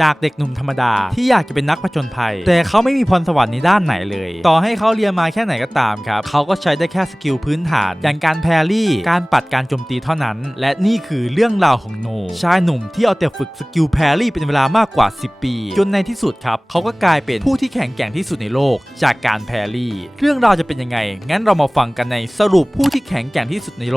จากเด็กหนุ่มธรรมดา ที่อยากจะเป็นนักผจญภัย แต่เขาไม่มีพรสวรรค์ในด้านไหนเลย ต่อให้เขาเรียนมาแค่ไหนก็ตามครับ เขาก็ใช้ได้แค่สกิลพื้นฐาน อย่างการแพรรี่ การปัดการโจมตีเท่านั้น และนี่คือเรื่องราวของโน ชายหนุ่มที่เอาแต่ฝึกสกิลแพรรี่เป็นเวลามากกว่า 10 ปี จนในที่สุดครับเขาก็กลายเป็นผู้ที่แข็งแกร่งที่สุดในโลก จากการแพรรี่ เรื่องราวจะเป็นยังไง งั้นเรามาฟังกันในสรุปผู้ที่แข็งแกร่งที่สุดในโ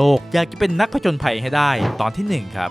ลก อยากจะเป็นนักผจญภัยให้ได้ ตอนที่หนึ่งครับ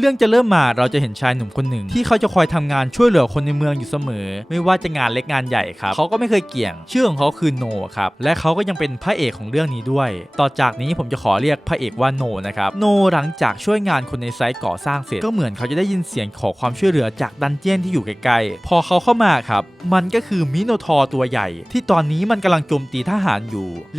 เรื่องจะเริ่มมาเราจะเห็นชายหนุ่มคนหนึ่ง ที่เขาจะคอยทำงานช่วยเหลือคนในเมืองอยู่เสมอ ไม่ว่าจะงานเล็กงานใหญ่ครับเขาก็ไม่เคยเกี่ยง ชื่อของเขาคือโนครับและเขาก็ยังเป็นพระเอกของเรื่องนี้ด้วย ต่อจากนี้ผมจะขอเรียกพระเอกว่าโนนะครับโนหลังจากช่วยงานคนในไซต์ก่อสร้างเสร็จก็เหมือนเขาจะได้ยินเสียงขอความช่วยเหลือจากดันเจี้ยนที่อยู่ใกล้ๆพอเขาเข้ามาครับมันก็คือมิโนทอร์ตัวใหญ่ ที่ตอนนี้มันกำลังโจมตีทหารอยู่ แ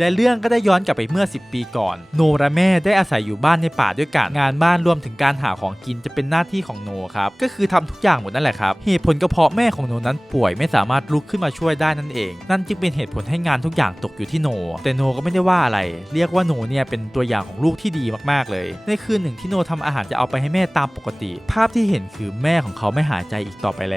ละเรื่องก็ได้ย้อนกลับไปเมื่อ 10 ปีก่อน โนและแม่ได้อาศัยอยู่บ้านในป่าด้วยกันงานบ้านรวมถึงการหาของกินจะเป็นหน้าที่ของโนครับก็คือทำทุกอย่างหมดนั่นแหละครับเหตุผลก็เพราะแม่ของโนนั้นป่วยไม่สามารถลุกขึ้นมาช่วยได้นั่นเอง นั่นจึงเป็นเหตุผลให้งานทุกอย่างตกอยู่ที่โน แต่โนก็ไม่ได้ว่าอะไร เรียกว่าโนเนี่ยเป็นตัวอย่างของลูกที่ดีมากๆเลย ในคืนหนึ่งที่โนทำอาหารจะเอาไปให้แม่ตามปกติ ภาพที่เห็นคือแม่ของเขาไม่หายใจอีกต่อไปแ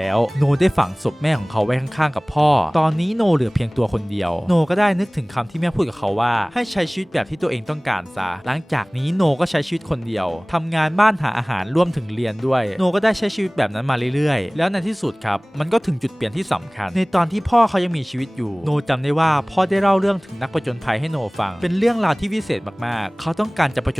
ล้ว โนได้ฝังศพแม่ของเขาไว้ข้างๆกับพ่อ ตอนนี้โนเหลือเพียงตัวคนเดียว โนก็ได้นึกถึงคำที่แม่พูดกับเขาว่า ให้ใช้ชีวิตแบบที่ตัวเองต้องการซะ หลังจากนี้โนก็ใช้ชีวิตคนเดียวทำงานบ้านหาอาหารร่วมถึงเรียนด้วย โนก็ได้ใช้ชีวิตแบบนั้นมาเรื่อยๆ แล้วในที่สุดครับ มันก็ถึงจุดเปลี่ยนที่สำคัญ ในตอนที่พ่อเขายังมีชีวิตอยู่ โนจำได้ว่าพ่อได้เล่าเรื่องถึงนักผจญภัยให้โนฟัง เป็นเรื่องราวที่พิเศษมากๆ เขาต้องการจะผจ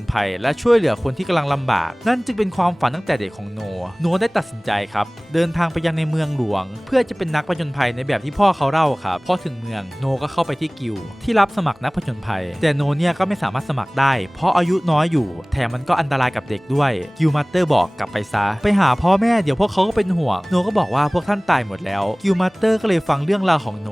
ญภัย และช่วยเหลือคนที่กำลังลำบาก นั่นจึงเป็นความฝันตั้งแต่เด็กของโน โนได้ตัดสินใจครับ เดินทางไปยังในเมืองหลวง เพื่อจะเป็นนักผจญภัยในแบบที่พ่อเขาเล่าครับพอถึงเมืองโนก็เข้าไปที่กิลที่รับสมัครนักผจญภัย แต่โนเนี่ยก็ไม่สามารถสมัครได้ เพราะอายุน้อยอยู่ แถมมันก็อันตรายกับเด็กด้วยกิลมาสเตอร์บอกกลับไปซะ ไปหาพ่อแม่เดี๋ยวพวกเขาก็เป็นห่วงโนก็บอกว่าพวกท่านตายหมดแล้วกิลมาสเตอร์ก็เลยฟังเรื่องราวของโน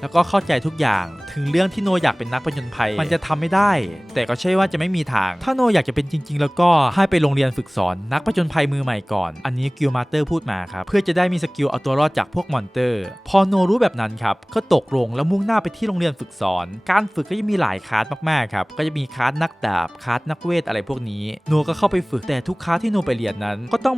แล้วก็เข้าใจทุกอย่าง ถึงเรื่องที่โนอยากเป็นนักผจญภัย มันจะทำไม่ได้ แต่ก็ใช่ว่าจะไม่มีทาง ถ้าโนอยากจะเป็นจริง ๆ แล้วก็ให้ไปโรงเรียนฝึกสอน นักผจญภัยมือใหม่ก่อน อันนี้กิลด์มาสเตอร์พูดมาครับ เพื่อจะได้มีสกิลเอาตัวรอดจากพวกมอนเตอร์ พอโนรู้แบบนั้นครับ ก็ตกลงแล้วมุ่งหน้าไปที่โรงเรียนฝึกสอน การฝึกก็จะมีหลายคลาสมากๆครับ ก็จะมีคลาสนักดาบ คลาสนักเวทอะไรพวกนี้ โนก็เข้าไปฝึก แต่ทุกคลาสที่โนไปเรียนนั้น ก็ต้อง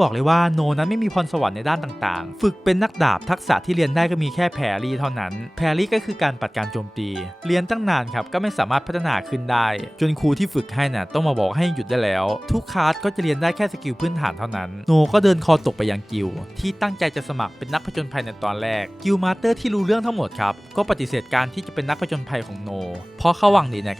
บอกเลยว่าโนนั้นไม่มีพรสวรรค์ในด้านต่างๆ ฝึกเป็นนักดาบ ทักษะที่เรียนได้ก็มีแค่แพรรี่เท่านั้น แพรรี่ก็คือการปัดการโจมตีเรียนตั้งนานครับก็ไม่สามารถพัฒนาขึ้นได้ จนครูที่ฝึกให้น่ะต้องมาบอกให้หยุดได้แล้ว ทุกคลาสก็จะเรียนได้แค่สกิลพื้นฐานเท่านั้น โนก็เดินคอตกไปยังกิลที่ตั้งใจจะสมัครเป็นนักผจญภัยในตอนแรก กิลมาสเตอร์ที่รู้เรื่องทั้งหมดครับก็ปฏิเสธการที่จะเป็นนักผจญภัยของโน เพราะเขาหวังดีนะ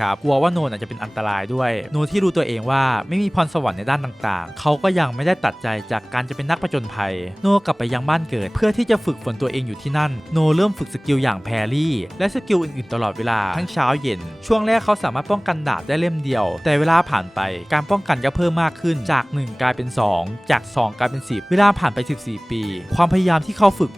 ครับกลัวว่าโนอาจจะเป็นอันตรายด้วย โนที่รู้ตัวเองว่าไม่มีพรสวรรค์ในด้านต่างๆ เขาก็ยังไม่ได้ตัดใจจากการจะเป็นนักผจญภัย โนกลับไปยังบ้านเกิด เพื่อที่จะฝึกฝนตัวเองอยู่ที่นั่น โนเริ่มฝึกสกิลอย่างแพรรี่ และสกิลอื่นๆตลอดเวลาทั้งเช้าเย็น ช่วงแรกเขาสามารถป้องกันดาบได้เล่มเดียว แต่เวลาผ่านไปการป้องกันก็เพิ่มมากขึ้นจาก 1 กลายเป็น 2 จาก 2 กลายเป็น 10 เวลาผ่านไป 14 ปี ความพยายามที่เขาฝึก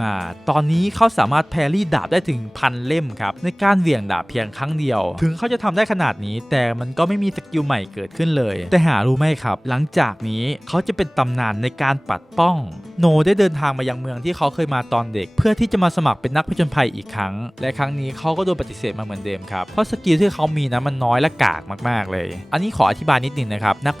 มา ตอนนี้เขาสามารถแพรรี่ดาบได้ถึงพันเล่มครับในการเหวี่ยงดาบเพียงครั้งเดียว ถึงเขาจะทำได้ขนาดนี้ แต่มันก็ไม่มีสกิลใหม่เกิดขึ้นเลย แต่หารู้ไหมครับ หลังจากนี้เขาจะเป็นตำนานในการปัดป้องโนได้เดินทางมายังเมืองที่เขาเคยมาตอนเด็ก เพื่อที่จะมาสมัครเป็นนักผจญภัยอีกครั้ง และครั้งนี้เขาก็โดนปฏิเสธมาเหมือนเดิมครับ เพราะสกิลที่เขามีนะมันน้อยและกากมากๆเลย อันนี้ขออธิบายนิดนึงนะครับ นักผ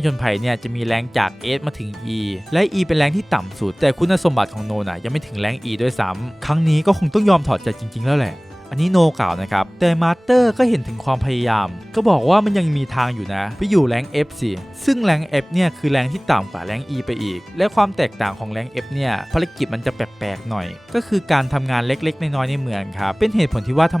จญภัยเนี่ยจะมีแรงจาก S มาถึง E และ E เป็นแรงที่ต่ำสุด แต่คุณสมบัติของโนน่ะยังไม่ถึงแรง E ด้วยซ้ำครั้งนี้ก็คงต้องยอมถอดใจจริง ๆ แล้วแหละ อันนี้โนกล่าวนะครับ แต่มาสเตอร์ก็เห็นถึงความพยายาม ก็บอกว่ามันยังมีทางอยู่นะ ไปอยู่แรง F สิ ซึ่งแรง F เนี่ยคือแรงที่ต่ำกว่าแรง E ไปอีก และความแตกต่างของแรง F เนี่ยภารกิจมันจะแปลกๆหน่อย ก็คือการทำงานเล็กๆ น้อยๆในเมืองครับ เป็นเหตุผลที่ว่าทำ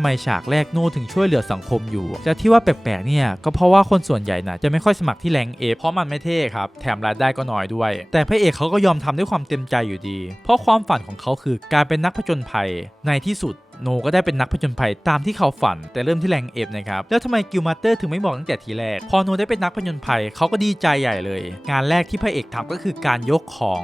ไมฉากแรกโนถึงช่วยเหลือสังคมอยู่แต่ที่ว่าแปลกๆเนี่ยก็เพราะว่าคนส่วนใหญ่น่ะจะไม่ค่อยสมัครที่แรง F เพราะมันไม่เท่ครับ แถมรายได้ก็น้อยด้วย แต่พระเอกเขาก็ยอมทำด้วยความเต็มใจอยู่ดี เพราะความฝันของเขาคือการเป็นนักผจญภัยในที่สุด โนก็ได้เป็นนักผจญภัยตามที่เขาฝัน แต่เริ่มที่แรงเอฟนะครับ แล้วทำไมกิลมาเตอร์ถึงไม่บอกตั้งแต่ทีแรก พอโนได้เป็นนักผจญภัยเขาก็ดีใจใหญ่เลย งานแรกที่พระเอกทำก็คือการยกของ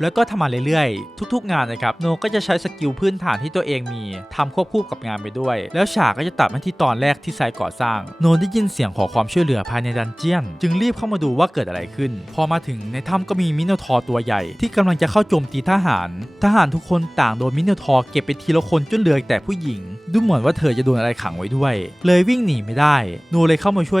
แล้วก็ทำมาเรื่อยๆ ทุกๆ งานนะครับ โนก็จะใช้สกิลพื้นฐานที่ตัวเองมีทำควบคู่กับงานไปด้วย แล้วฉากก็จะตัดมาที่ตอนแรกที่ไซต์ก่อสร้าง โนได้ยินเสียงขอความช่วยเหลือภายในดันเจียน จึงรีบเข้ามาดูว่าเกิดอะไรขึ้น พอมาถึงในถ้ำก็มีมิโนทอร์ตัวใหญ่ ที่กำลังจะเข้าโจมตีทหาร ทหารทุกคนต่างโดนมิโนทอร์เก็บไปทีละคนจนเหลือแต่ผู้หญิง ดูเหมือนว่าเธอจะโดนอะไรขังไว้ด้วย เลยวิ่งหนีไม่ได้โนเลยเข้ามาช่ว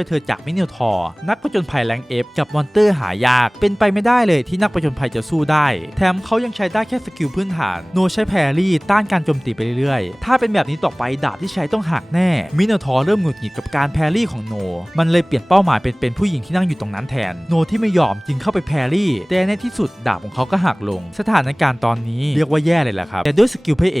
ยเธอจากมินิทอร์นักผจญภัยแรงเอฟกับมอนเตอร์หายาก เป็นไปไม่ได้เลยที่นักผจญภัยจะสู้ได้ แถมเขายังใช้ได้แค่สกิลพื้นฐานโนใช้แพรรี่ต้านการโจมตีไปเรื่อยๆ ถ้าเป็นแบบนี้ต่อไปดาบที่ใช้ต้องหักแน่ มินิทอร์เริ่มหงุดหงิดกับการแพรรี่ของโน มันเลยเปลี่ยนเป้าหมายเป็นเป็นผู้หญิงที่นั่งอยู่ตรงนั้นแทน โนที่ไม่ยอมจึงเข้าไปแพรรี่แต่ในที่สุดดาบของเขาก็หักลง สถานการณ์ตอนนี้เรียกว่าแย่เลยแหละครับแต่ด้วยสกิลพระเอ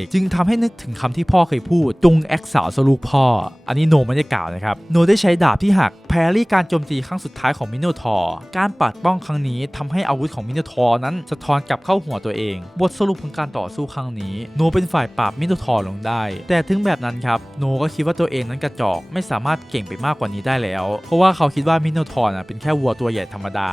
กจึงทำให้นึกถึงคำที่พ่อเคยพูดจงแอคสาวสลูกพ่อ อันนี้โนไม่ได้กล่าวนะครับ โนได้ใช้ดาบที่หักแพรรี่การโจมตีครั้งสุดท้ายของมิโนทอร์การปัดป้องครั้งนี้ทำให้อาวุธของมิโนทอร์นั้นสะท้อนกลับเข้าหัวตัวเอง บทสรุปของการต่อสู้ครั้งนี้ โนเป็นฝ่ายปราบมิโนทอร์ลงได้ แต่ถึงแบบนั้นครับโนก็คิดว่าตัวเองนั้นกระจอกไม่สามารถเก่งไปมากกว่านี้ได้แล้ว เพราะว่าเขาคิดว่ามิโนทอร์นะเป็นแค่วัวตัวใหญ่ธรรมดา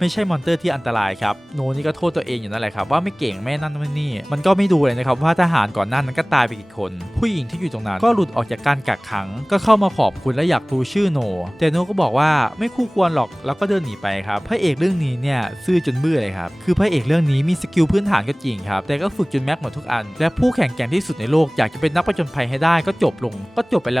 ไม่ใช่มอนเตอร์ที่อันตรายครับโนนี่ก็โทษตัวเองอยู่นั่นแหละครับว่าไม่เก่งไม่นั่นไม่นี่ มันก็ไม่ดูเลยนะครับว่าทหารก่อนหน้านั้นก็ตายไปกี่คนผูู้หญิงที่อยู่ตรงนั้น ก็หลุดออกจากการกักขัง ก็เข้ามาขอบคุณและอยากรู้ชื่อโน แต่โนก็บอกว่าไม่คู่ควรหรอกแล้วก็เดินหนีไปครับพระเอกเรื่องนี้เนี่ยซื่อจนเบื่อเลยครับคือพระเอกเรื่องนี้มีสกิลพื้นฐานก็จริงครับแต่ก็ฝึกจนแม็กหมดทุกอัน และผู้แข่งแกร่งที่สุดในโลกอยากจะเป็นนักประจญภัยให้ได้ก็จบลง ก็จบไปแล้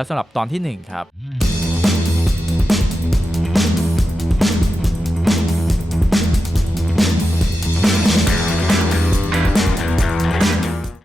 วสำหรับตอนที่หนึ่งครับ